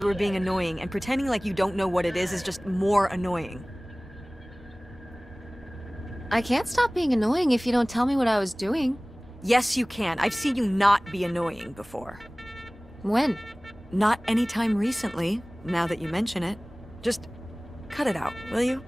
you were being annoying, and pretending like you don't know what it is is just more annoying. I can't stop being annoying if you don't tell me what I was doing. Yes, you can. I've seen you not be annoying before. When? Not any time recently, now that you mention it. Just cut it out, will you?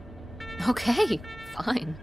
Okay, fine.